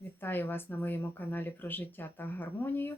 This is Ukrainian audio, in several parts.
Вітаю вас на моєму каналі про життя та гармонію.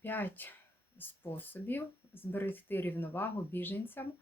П'ять способів зберегти рівновагу біженцям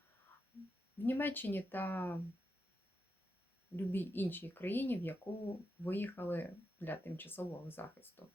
в Німеччині та в будь-якій іншій країні, в яку виїхали для тимчасового захисту.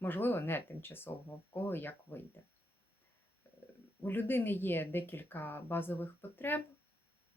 Можливо, не тимчасового, в кого як вийде. У людини є декілька базових потреб,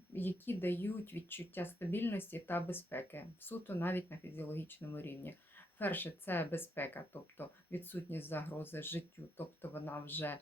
які дають відчуття стабільності та безпеки, суто навіть на фізіологічному рівні. Перше, це безпека, тобто відсутність загрози життю, тобто вона вже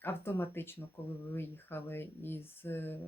автоматично, коли ви виїхали із е,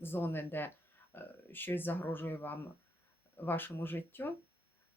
зони, де е, щось загрожує вам вашому життю,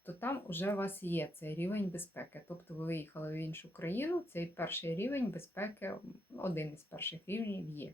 то там вже у вас є цей рівень безпеки. Тобто ви виїхали в іншу країну, цей перший рівень безпеки, один із перших рівнів є.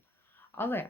Але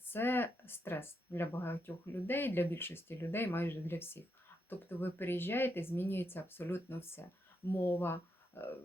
це стрес для багатьох людей, для більшості людей, майже для всіх. Тобто ви переїжджаєте, змінюється абсолютно все. Мова, е,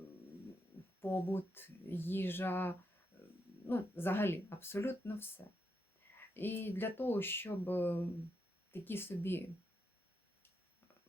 побут, їжа, е, ну, взагалі, абсолютно все. І для того, щоб е, такі собі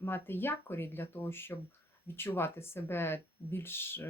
мати якорі, для того, щоб відчувати себе більш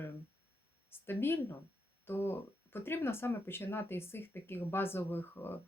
стабільно, то потрібно саме починати із цих таких базових е,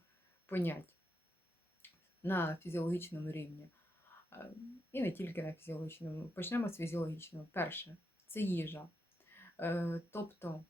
понять на фізіологічному рівні. Е, І не тільки на фізіологічному. Почнемо з фізіологічного. Перше це їжа. Е, Тобто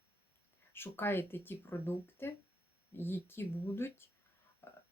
шукаєте ті продукти, які будуть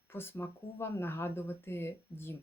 по смаку вам нагадувати дім.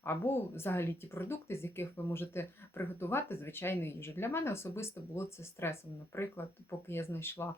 Або взагалі ті продукти, з яких ви можете приготувати звичайну їжу. Для мене особисто було це стресом. Наприклад, поки я знайшла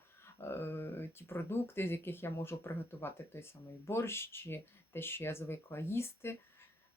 ті продукти, з яких я можу приготувати той самий борщ, чи те, що я звикла їсти.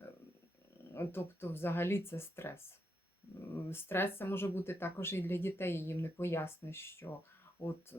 Е, Тобто, взагалі, це стрес. Стрес це може бути також і для дітей, їм не поясниш, що от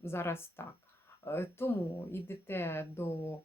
зараз так. Е, Тому йдете до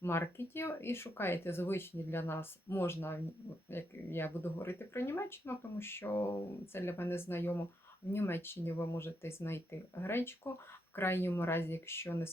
маркетів і шукаєте звичні для нас. Можна, як я буду говорити про Німеччину, тому що це для мене знайомо. В Німеччині ви можете знайти гречку. В крайньому разі, якщо не,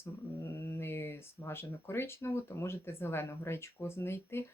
не смажену коричневу, то можете зелену гречку знайти.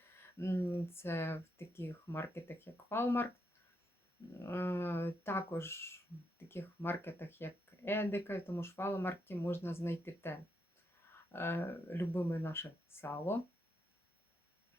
Це в таких маркетах, як Walmart. Е, Також в таких маркетах, як Едека, тому ж в Walmart можна знайти те е, любиме наше сало.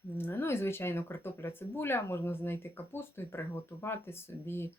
Ну і, звичайно, картопля цибуля, можна знайти капусту і приготувати собі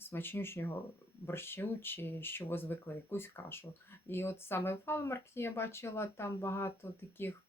смачнючого борщу, чи що ви звикли, якусь кашу. І от саме в Фалмаркті я бачила там багато таких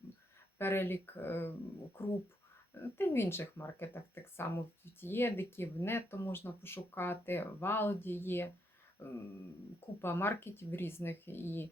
перелік е, круп. Та й в інших маркетах так само в Тієдики, в Нето можна пошукати, в Алді є купа маркетів різних, і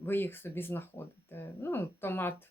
ви їх собі знаходите. Ну, томат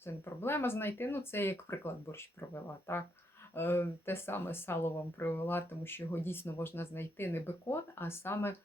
це не проблема знайти. Ну, це як приклад борщ провела. так. Е, Те саме сало вам привела, тому що його дійсно можна знайти не бекон, а саме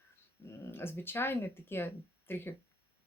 звичайне таке трішки,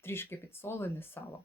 трішки підсолене сало.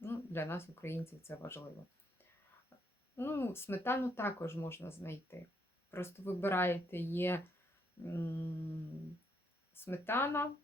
Ну, Для нас, українців, це важливо. Ну, сметану також можна знайти. Просто вибираєте, є сметана,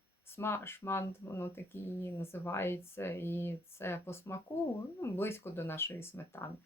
шмант, воно так і називається, і це по смаку ну, близько до нашої сметани.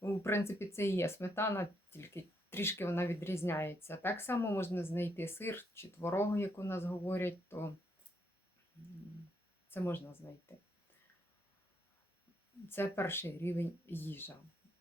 У принципі, це і є сметана, тільки трішки вона відрізняється. Так само можна знайти сир чи творогу, як у нас говорять, то це можна знайти. Це перший рівень їжа.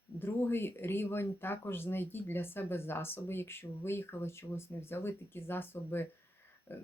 Другий рівень також знайдіть для себе засоби, якщо ви виїхали, чогось не взяли, такі засоби, е,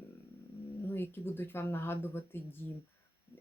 ну, які будуть вам нагадувати дім.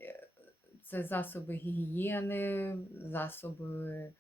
Е, Це засоби гігієни, засоби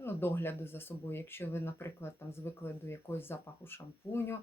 ну, догляду за собою. Якщо ви, наприклад, там звикли до якогось запаху шампуню,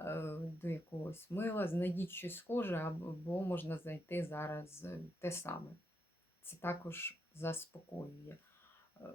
е, до якогось мила, знайдіть щось схоже, або можна знайти зараз е, те саме. Це також заспокоює. Е,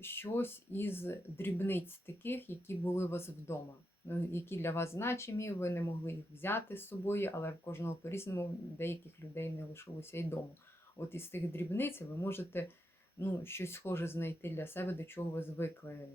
Щось із дрібниць таких, які були у вас вдома, ну, які для вас значимі, ви не могли їх взяти з собою, але в кожного по-різному деяких людей не лишилося й дому. От із тих дрібниць ви можете ну, щось схоже знайти для себе, до чого ви звикли.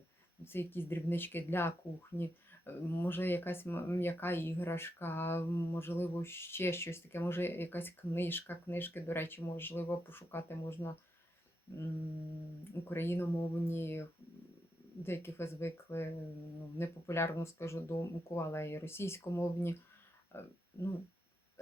Це якісь дрібнички для кухні, е, може якась м'яка іграшка, можливо, ще щось таке, може якась книжка. Книжки, до речі, можливо, пошукати можна україномовні, до яких ви звикли, ну, непопулярно скажу думку, але і російськомовні. Е, Ну,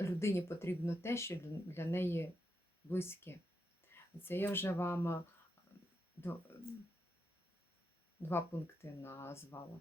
людині потрібно те, що для неї близьке. Це я вже вам е, два пункти назвала.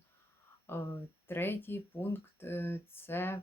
Е, Третій пункт е, це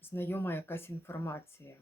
знайома якась інформація.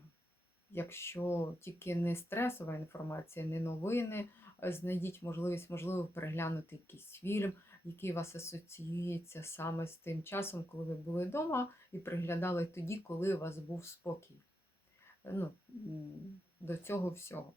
Якщо тільки не стресова інформація, не новини, знайдіть можливість, можливо, переглянути якийсь фільм, який вас асоціюється саме з тим часом, коли ви були вдома, і приглядали тоді, коли у вас був спокій. Ну, до цього всього.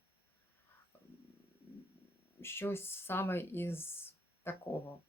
Щось саме із такого,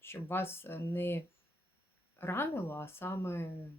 щоб вас не ранило, а саме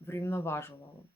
врівноважувало.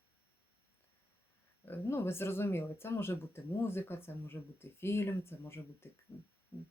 Е, Ну, ви зрозуміли, це може бути музика, це може бути фільм, це може бути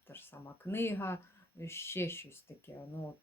та ж сама книга, е, ще щось таке, ну, от,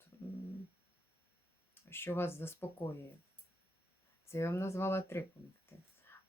що вас заспокоює. Це я вам назвала три пункти.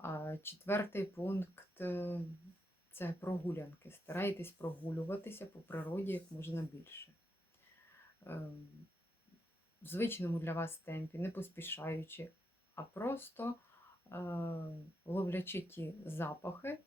А четвертий пункт е, це прогулянки. Старайтесь прогулюватися по природі як можна більше. Е, В звичному для вас темпі, не поспішаючи, а просто е, ловлячи ті запахи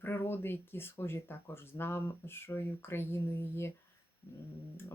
природи, які схожі також з нашою країною є,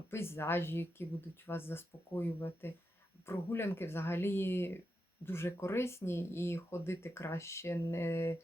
пейзажі, які будуть вас заспокоювати. Прогулянки взагалі дуже корисні і ходити краще не.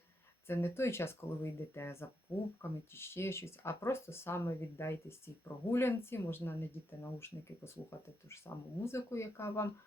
Це не той час, коли ви йдете за покупками чи ще щось, а просто саме віддайтесь цій прогулянці, можна надіти наушники, послухати ту ж саму музику, яка вам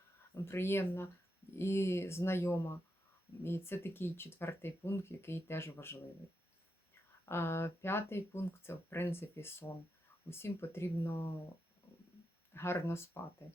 приємна і знайома. І це такий четвертий пункт, який теж важливий. П'ятий пункт це, в принципі, сон. Усім потрібно гарно спати.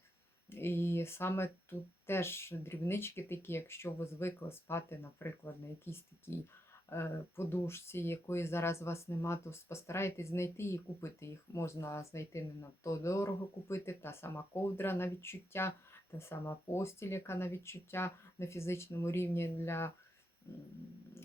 І саме тут теж дрібнички такі, якщо ви звикли спати, наприклад, на якійсь такій е, подушці, якої зараз у вас нема, то постарайтесь знайти і купити їх. Можна знайти не надто дорого купити, та сама ковдра на відчуття, та сама постіль, яка на відчуття на фізичному рівні для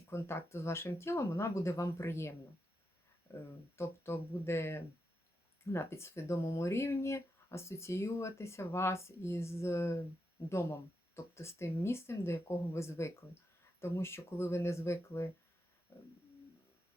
контакту з вашим тілом, вона буде вам приємна. Е, Тобто буде на підсвідомому рівні асоціюватися вас із е, домом, тобто з тим місцем, до якого ви звикли. Тому що коли ви не звикли е,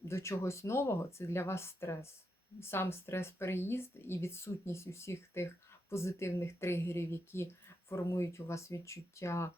до чогось нового, це для вас стрес. Сам стрес переїзд і відсутність усіх тих позитивних тригерів, які формують у вас відчуття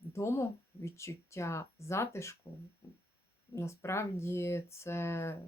дому, відчуття затишку. Насправді це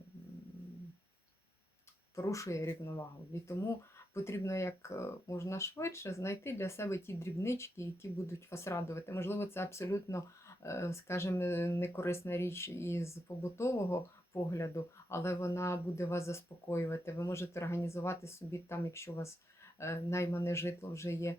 порушує рівновагу. І тому потрібно як е, можна швидше знайти для себе ті дрібнички, які будуть вас радувати. Можливо, це абсолютно, е, скажімо, некорисна річ із побутового погляду, але вона буде вас заспокоювати. Ви можете організувати собі там, якщо у вас е, наймане житло вже є,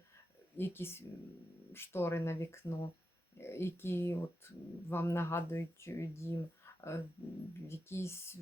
якісь штори на вікно, які от вам нагадують дім якісь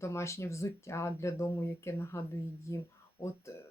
домашнє взуття для дому, яке нагадує дім. От е,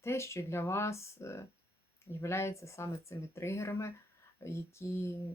те, що для вас е, являється саме цими тригерами, які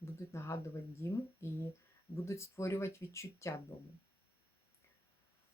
будуть нагадувати дім і будуть створювати відчуття дому.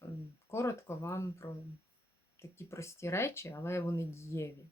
Ем, Коротко вам про такі прості речі, але вони дієві.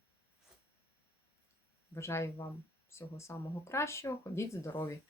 Бажаю вам всього самого кращого. Ходіть здорові!